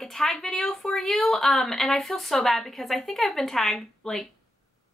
like a tag video for you. Um, and I feel so bad because I think I've been tagged like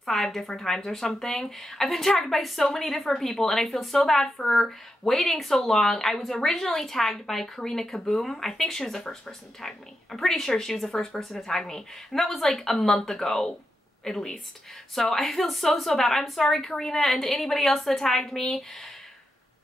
five different times or something. I've been tagged by so many different people and I feel so bad for waiting so long. I was originally tagged by Karina Kaboom. I think she was the first person to tag me. I'm pretty sure she was the first person to tag me. And that was like a month ago at least. So I feel so, so bad. I'm sorry, Karina, and anybody else that tagged me.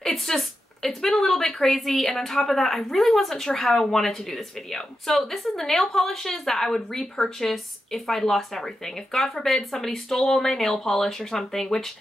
It's just, it's been a little bit crazy and on top of that I really wasn't sure how I wanted to do this video. So this is the nail polishes that I would repurchase if I'd lost everything. If God forbid somebody stole all my nail polish or something, which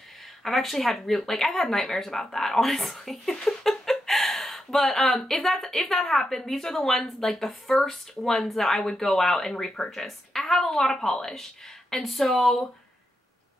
I've actually had real, like I've had nightmares about that, honestly. but um, if that if that happened, these are the ones, like the first ones that I would go out and repurchase. I have a lot of polish and so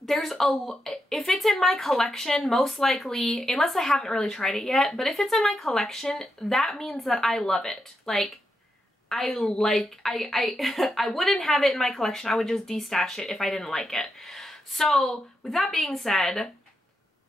there's a if it's in my collection most likely unless I haven't really tried it yet but if it's in my collection that means that I love it. Like I like I I I wouldn't have it in my collection. I would just destash it if I didn't like it. So with that being said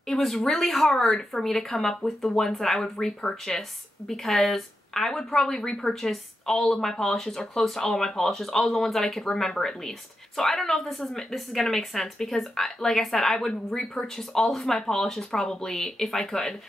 it was really hard for me to come up with the ones that I would repurchase because I would probably repurchase all of my polishes or close to all of my polishes, all the ones that I could remember at least. So I don't know if this is this is gonna make sense because, I, like I said, I would repurchase all of my polishes probably if I could.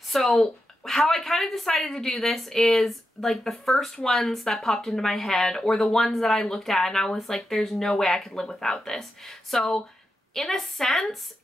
So how I kind of decided to do this is like the first ones that popped into my head or the ones that I looked at and I was like, there's no way I could live without this. So in a sense,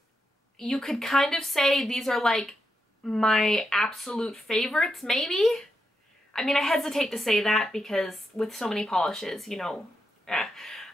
you could kind of say these are like my absolute favorites, maybe? I mean, I hesitate to say that because with so many polishes, you know, eh.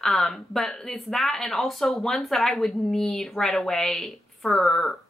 Um, but it's that and also ones that I would need right away for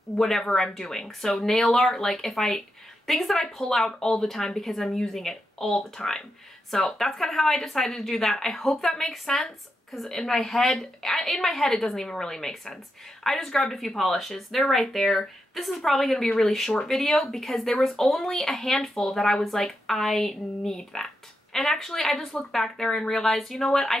whatever I'm doing. So nail art, like if I, things that I pull out all the time because I'm using it all the time. So that's kind of how I decided to do that. I hope that makes sense because in my head, in my head it doesn't even really make sense. I just grabbed a few polishes. They're right there. This is probably going to be a really short video because there was only a handful that I was like, I need that. And actually, I just looked back there and realized, you know what, I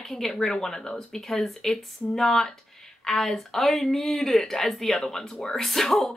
can get rid of one of those because it's not as I need it as the other ones were. So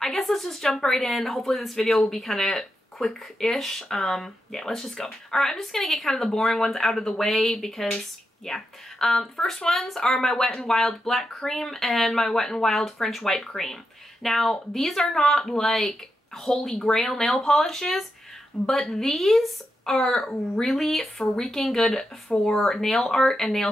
I guess let's just jump right in. Hopefully this video will be kind of quick-ish. Um, yeah, let's just go. All right, I'm just going to get kind of the boring ones out of the way because yeah. Um, first ones are my Wet n Wild Black Cream and my Wet n Wild French White Cream. Now, these are not like holy grail nail polishes, but these are really freaking good for nail art and nail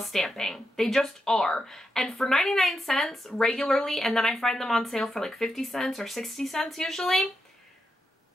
stamping. They just are. And for 99 cents regularly, and then I find them on sale for like 50 cents or 60 cents usually,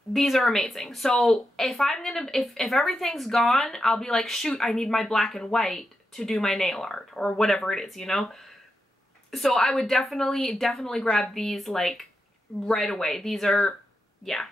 these are amazing. So if I'm gonna, if, if everything's gone, I'll be like, shoot, I need my black and white to do my nail art or whatever it is, you know? So I would definitely, definitely grab these like right away. These are, yeah,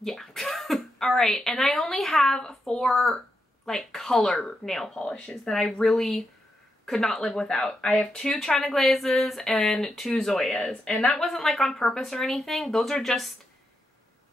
yeah. All right, and I only have four like color nail polishes that I really could not live without. I have two China Glazes and two Zoyas, and that wasn't like on purpose or anything. Those are just,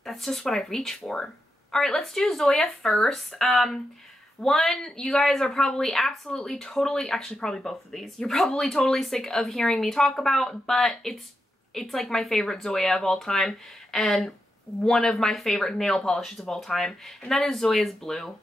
that's just what I reach for. All right, let's do Zoya first. Um, one, you guys are probably absolutely totally, actually probably both of these, you're probably totally sick of hearing me talk about, but it's it's like my favorite Zoya of all time, and one of my favorite nail polishes of all time, and that is Zoya's Blue.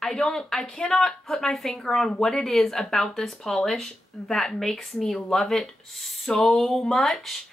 I don't, I cannot put my finger on what it is about this polish that makes me love it so much,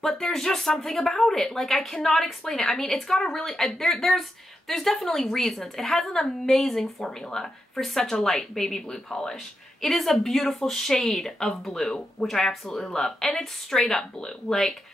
but there's just something about it. Like, I cannot explain it. I mean, it's got a really, uh, there, there's, there's definitely reasons. It has an amazing formula for such a light baby blue polish. It is a beautiful shade of blue, which I absolutely love, and it's straight up blue. Like,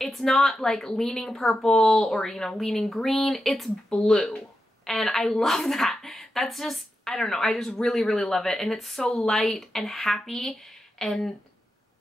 it's not like leaning purple or, you know, leaning green. It's blue. And I love that. That's just, I don't know, I just really, really love it. And it's so light and happy and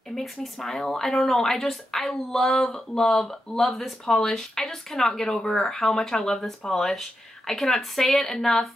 it makes me smile. I don't know. I just, I love, love, love this polish. I just cannot get over how much I love this polish. I cannot say it enough.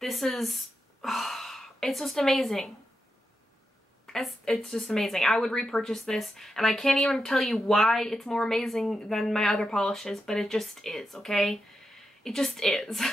This is, oh, it's just amazing. It's, it's just amazing. I would repurchase this, and I can't even tell you why it's more amazing than my other polishes, but it just is, okay? It just is.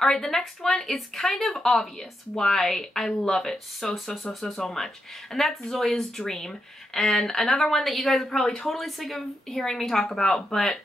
Alright, the next one is kind of obvious why I love it so, so, so, so, so much. And that's Zoya's Dream. And another one that you guys are probably totally sick of hearing me talk about, but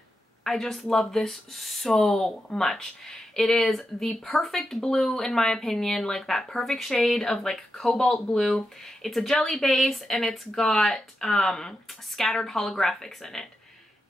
I just love this so much. It is the perfect blue in my opinion, like that perfect shade of like cobalt blue. It's a jelly base and it's got um, scattered holographics in it.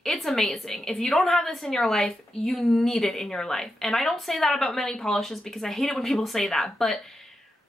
It's amazing. If you don't have this in your life, you need it in your life. And I don't say that about many polishes because I hate it when people say that, but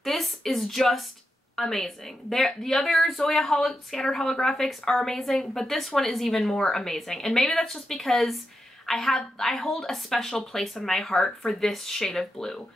this is just amazing. The other Zoya holo scattered holographics are amazing, but this one is even more amazing. And maybe that's just because I have I hold a special place in my heart for this shade of blue.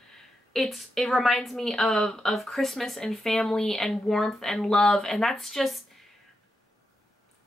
It's it reminds me of of Christmas and family and warmth and love and that's just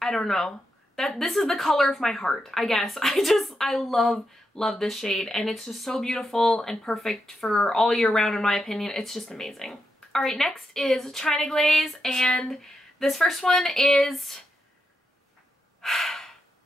I don't know. That this is the color of my heart, I guess. I just I love love this shade and it's just so beautiful and perfect for all year round in my opinion. It's just amazing. All right, next is China Glaze and this first one is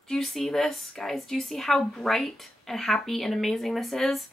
do you see this, guys? Do you see how bright and happy and amazing this is?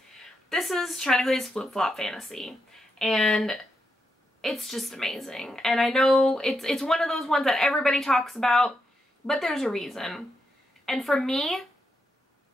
This is China Glaze Flip Flop Fantasy, and it's just amazing. And I know it's it's one of those ones that everybody talks about, but there's a reason. And for me,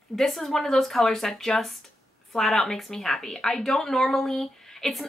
this is one of those colors that just flat out makes me happy. I don't normally, it's,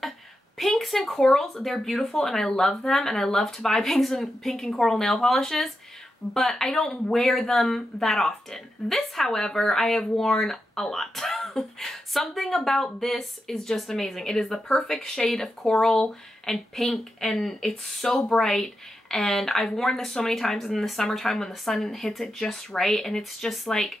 pinks and corals, they're beautiful and I love them and I love to buy pinks and pink and coral nail polishes, but I don't wear them that often. This, however, I have worn a lot. Something about this is just amazing. It is the perfect shade of coral and pink and it's so bright and I've worn this so many times in the summertime when the sun hits it just right and it's just like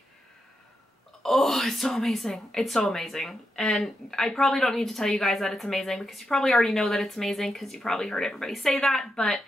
oh it's so amazing it's so amazing and I probably don't need to tell you guys that it's amazing because you probably already know that it's amazing because you probably heard everybody say that but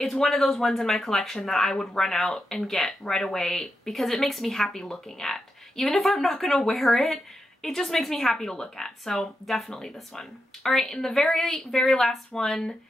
it's one of those ones in my collection that I would run out and get right away because it makes me happy looking at. Even if I'm not going to wear it, it just makes me happy to look at. So definitely this one. All right, and the very, very last one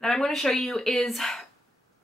that I'm going to show you is,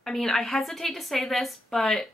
I mean, I hesitate to say this, but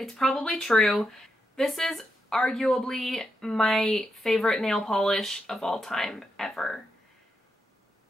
it's probably true. This is arguably my favorite nail polish of all time ever.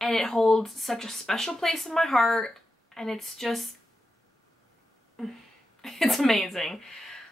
And it holds such a special place in my heart and it's just, it's amazing.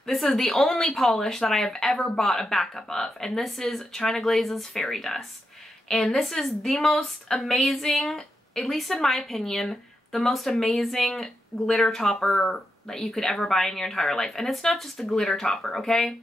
This is the only polish that I have ever bought a backup of, and this is China Glaze's Fairy Dust. And this is the most amazing, at least in my opinion, the most amazing glitter topper that you could ever buy in your entire life. And it's not just a glitter topper, okay?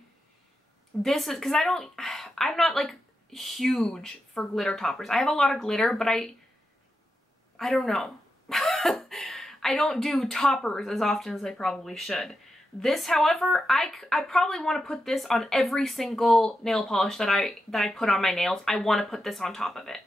This is, because I don't, I'm not like huge for glitter toppers. I have a lot of glitter, but I, I don't know. I don't do toppers as often as I probably should. This, however, I, I probably want to put this on every single nail polish that I, that I put on my nails. I want to put this on top of it.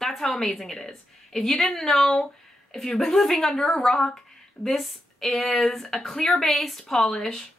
That's how amazing it is. If you didn't know, if you've been living under a rock, this is a clear-based polish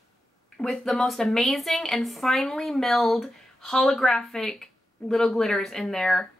with the most amazing and finely milled holographic little glitters in there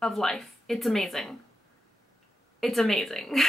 of life. It's amazing. It's amazing.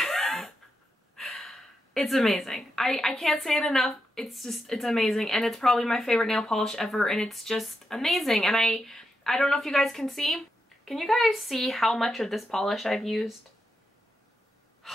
it's amazing. I, I can't say it enough. It's just, it's amazing. And it's probably my favorite nail polish ever. And it's just amazing. And I, I don't know if you guys can see. Can you guys see how much of this polish I've used?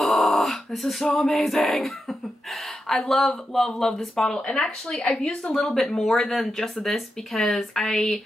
Oh, this is so amazing. I love, love, love this bottle. And actually, I've used a little bit more than just this because I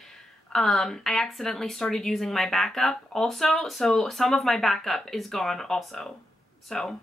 um, I accidentally started using my backup also, so some of my backup is gone also. So,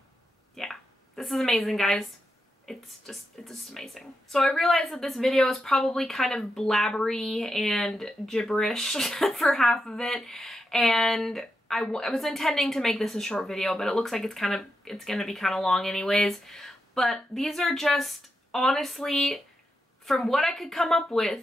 yeah. This is amazing, guys. It's just, it's just amazing. So I realized that this video is probably kind of blabbery and gibberish for half of it, and I, I was intending to make this a short video, but it looks like it's kind of, it's gonna be kind of long anyways. But these are just, honestly, from what I could come up with,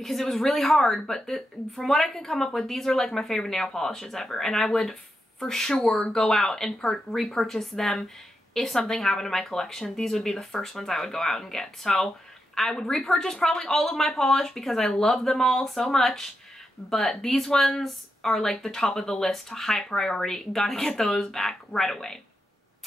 because it was really hard, but from what I can come up with, these are like my favorite nail polishes ever, and I would for sure go out and repurchase them if something happened to my collection. These would be the first ones I would go out and get. So I would repurchase probably all of my polish because I love them all so much, but these ones are like the top of the list, high priority. Gotta get those back right away.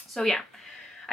So yeah,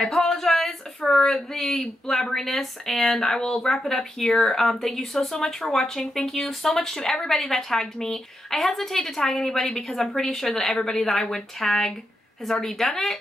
I apologize for the blabberiness and I will wrap it up here. Um, thank you so, so much for watching. Thank you so much to everybody that tagged me. I hesitate to tag anybody because I'm pretty sure that everybody that I would tag has already done it.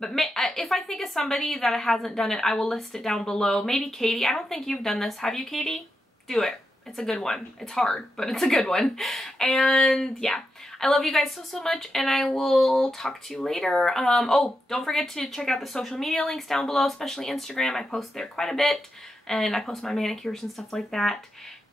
But may, uh, if I think of somebody that hasn't done it, I will list it down below. Maybe Katie. I don't think you've done this. Have you, Katie? Do it. It's a good one. It's hard, but it's a good one. And yeah, I love you guys so, so much and I will talk to you later. Um, oh, don't forget to check out the social media links down below, especially Instagram. I post there quite a bit and I post my manicures and stuff like that.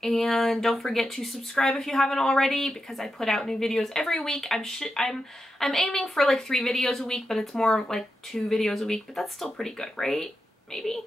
And don't forget to subscribe if you haven't already because I put out new videos every week. I'm I'm I'm aiming for like three videos a week, but it's more like two videos a week, but that's still pretty good, right? Maybe?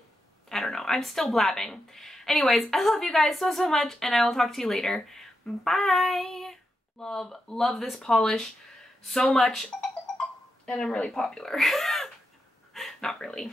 I don't know. I'm still blabbing. Anyways, I love you guys so, so much, and I will talk to you later. Bye! Love, love this polish so much, and I'm really popular. Not really.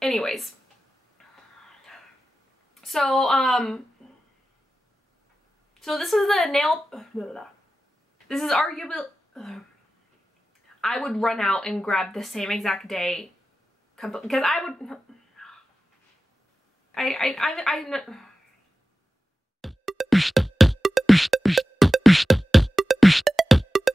Anyways. So, um, so this is the nail, this is arguably, I would run out and grab the same exact day, because I would, I, I, I, I